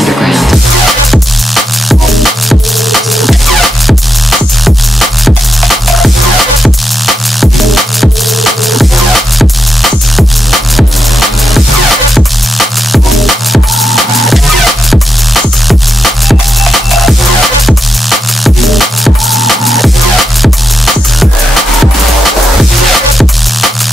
underground.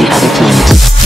the other planet.